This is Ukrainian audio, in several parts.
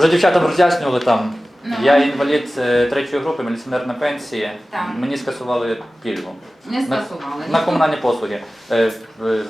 Вже дівчатам роз'яснювали там. Ну. Я інвалід е, третьої групи, міліціонер на пенсії. Так. Мені скасували пільгу. Не На, скасували. на комунальні послуги. Е, е,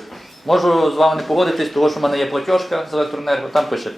Можу з вами не погодитись, тому що в мене є платіжка з електроенерго, там пише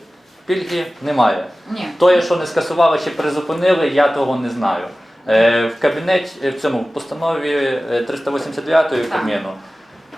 пільги немає. Ні. То, що не скасували чи призупинили, я того не знаю. Е, В кабінеті е, в цьому в постанові е, 389 Так. Кабміну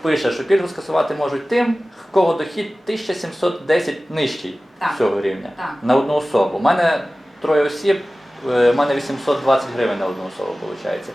пише, що пільгу скасувати можуть тим, в кого дохід 1710 нижчий Так. цього рівня Так. на одну особу. У мене троє осіб, е, в мене 820 гривень на одну особу виходить.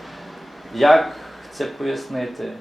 Як це пояснити?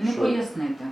Не Що? пояснити.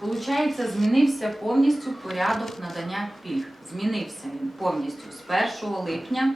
Получається, змінився повністю порядок надання пільг. Змінився він повністю з 1 липня,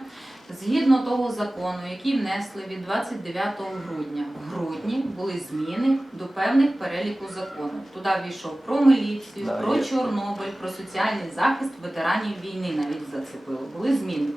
згідно того закону, який внесли від 29 грудня. В грудні були зміни до певних переліку закону. Туди війшов про міліцію, Да, про є. Чорнобиль, про соціальний захист ветеранів війни навіть зацепило. Були зміни.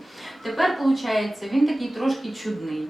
Тепер, виходить, він такий трошки чудний.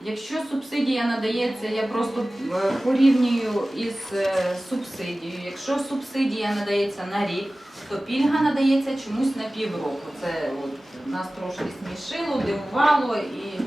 Якщо субсидія надається, я просто е, порівнюю із е, субсидією. Якщо субсидія надається на рік, то пільга надається чомусь на півроку. Це от, нас трошки смішило, дивувало і,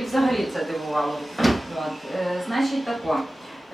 і взагалі це дивувало. От, е, значить тако.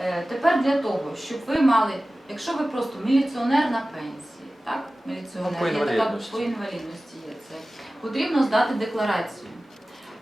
Е, тепер для того, щоб ви мали, якщо ви просто міліціонер на пенсії, так? Міліціонер Ну, по така по інвалідності є це. Потрібно здати декларацію.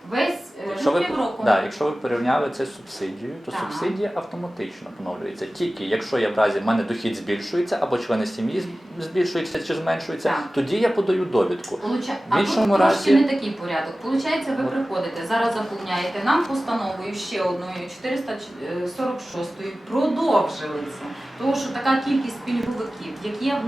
Весь е, Якщо ну, ви, півроку. да, якщо ви порівняли це з субсидією, то Так. субсидія автоматично поновлюється. Тільки якщо я в разі в мене дохід збільшується або члени сім'ї збільшуються чи зменшуються, Так. тоді я подаю довідку. Получа... В А іншому тут разі- трошки не такий порядок. Получається, ви приходите, зараз заповняєте нам постановою ще одною 446 продовжили це. Тому що така кількість пільговиків, як є в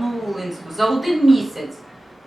Нововолинську, за один місяць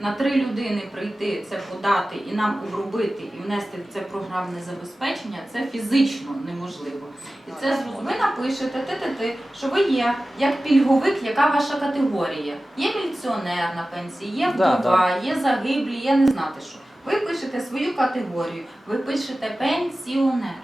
на три людини прийти це подати і нам обробити і внести в це програмне забезпечення, це фізично неможливо. І це зрозуміло. Ви напишете ти-ти-ти, що ви є як пільговик, яка ваша категорія. Є міліціонер на пенсії, є Да, вдова, є загиблі, є не знати що. Ви пишете свою категорію, ви пишете пенсіонер.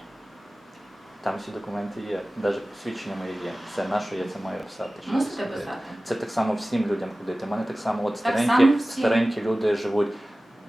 Там всі документи є, навіть посвідчення мої є. Все, на що я це маю писати? Мусите це робити? писати. Це так само всім людям ходити. У мене так само от Так старенькі, само старенькі люди живуть,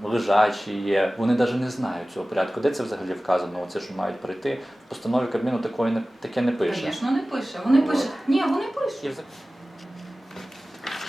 лежачі є. Вони навіть не знають цього порядку. Де це взагалі вказано? Оце що мають прийти. В постанові Кабміну такої не таке не пише. Звісно, не пише. Вони От. пишуть. Ні, вони пишуть.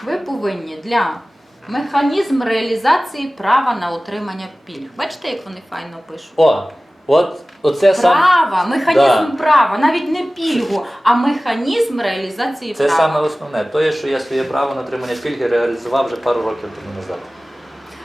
Ви повинні для механізм реалізації права на отримання пільг. Бачите, як вони файно пишуть? О, от оце сам Права, механізм Да. права, навіть не пільгу, а механізм реалізації це права. саме основне. То є, що я своє право на отримання пільги реалізував вже пару років тому назад.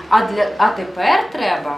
А для а тепер треба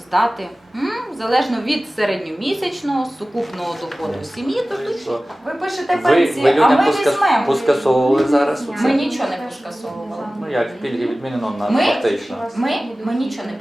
здати м, залежно від середньомісячного сукупного доходу сім'ї. Дадуть. Що? Ви пишете Ви, пенсії, ви а людям ми поска- візьмемо. поскасовували зараз. Ми оце? нічого не поскасовували. Ну як пільги відмінено на Ми? фактично. Ми? Ми нічого не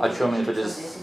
А чому мені тоді з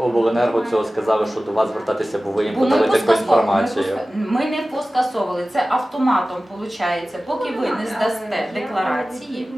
обленерго цього сказали, що до вас звертатися, бо ви їм Бо ми подали таку інформацію? ми не поскасовували. Це автоматом виходить. Поки ви не здасте декларації,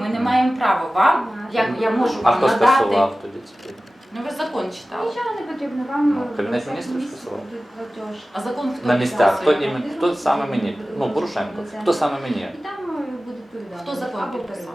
ми не маємо права вам, як я можу А вам хто надати. скасував тоді ці? Ну ви закон читали. Нічого не потрібно, вам Ну, Кабінет міністрів скасував. платеж. А закон хто На місцях. Хто підписує? хто саме мені? Ну Порошенко. Хто саме мені? І там е, буде. Хто закон підписав?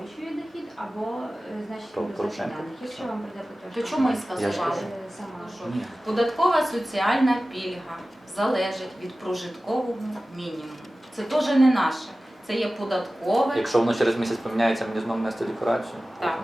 Або е, значить даних. Якщо вам прийде. То чому і Я ж скасували? кажу. Е, Сама. Що? Ні. Податкова соціальна пільга залежить від прожиткового мінімуму. Це теж не наше. Це є податкове. Якщо воно через місяць поміняється, мені знову нести декларацію? Так.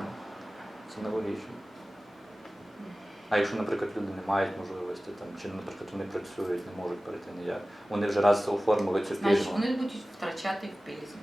Це нелогічно. А якщо, наприклад, люди не мають можливості, там, чи, наприклад, вони працюють, не можуть перейти ніяк. Вони вже раз оформили цю Значить, пільгу. вони будуть втрачати в пільзі.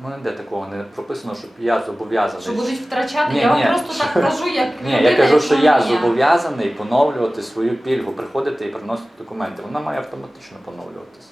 Ну ніде такого не прописано, щоб я зобов'язаний. Що будуть втрачати, Ні, я вам ні. просто так кажу, як Ні, людина, я кажу, що я зобов'язаний поновлювати свою пільгу, приходити і приносити документи. Вона має автоматично поновлюватися.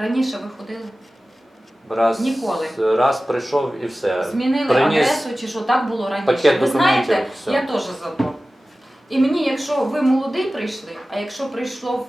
Раніше ви ходили, Раз, Ніколи. раз прийшов і все. змінили Приніс адресу, чи що так було раніше. пакет ви документів, знаєте, все. я теж за то. І мені, якщо ви молодий прийшли, а якщо прийшов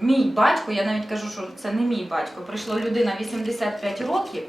мій батько, я навіть кажу, що це не мій батько, прийшла людина 85 років,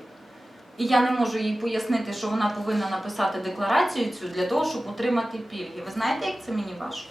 і я не можу їй пояснити, що вона повинна написати декларацію цю для того, щоб отримати пільги. Ви знаєте, як це мені важко?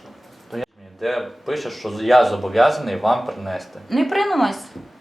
де пише, що я зобов'язаний вам принести. Не принось.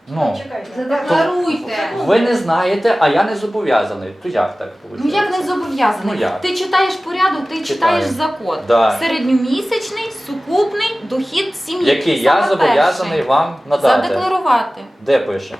Ну, Задекларуйте. ви не знаєте, а я не зобов'язаний. То як так Ну як не зобов'язаний? Ну, як? Ти читаєш порядок, ти Читаю. читаєш закон. Да. Середньомісячний сукупний дохід сім'ї. Який я зобов'язаний перший. вам надати. задекларувати. Де пише?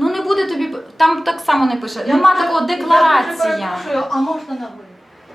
Ну не буде тобі там так само не пише. Нема такого декларація. а можна на ви?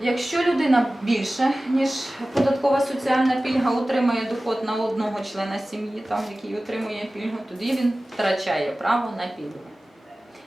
Якщо людина більше, ніж податкова соціальна пільга отримує доход на одного члена сім'ї, там який отримує пільгу, тоді він втрачає право на пільгу.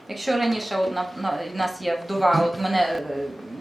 Якщо раніше от на, на, в нас є вдова, от мене е,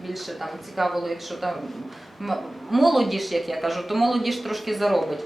більше там цікавило, якщо там м- молодіж, як я кажу, то молодіж трошки заробить.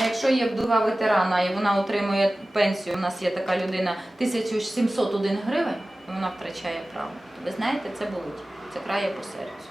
А якщо є вдова ветерана і вона отримує пенсію, у нас є така людина 1701 гривень, і вона втрачає право. То ви знаєте, це болить, це крає по серцю.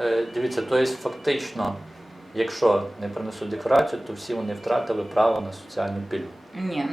Е, дивіться, то є фактично, якщо не принесуть декларацію, то всі вони втратили право на соціальну пільгу. Ні,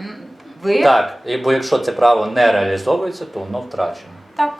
ви Так, і- бо якщо це право не реалізовується, то воно втрачено. так.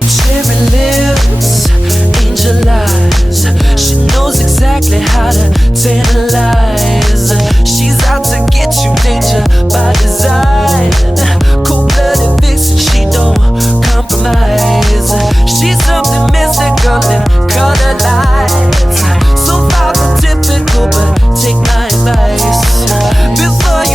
Cherry lips, angel eyes. Knows exactly how to tantalize. She's out to get you, danger by design.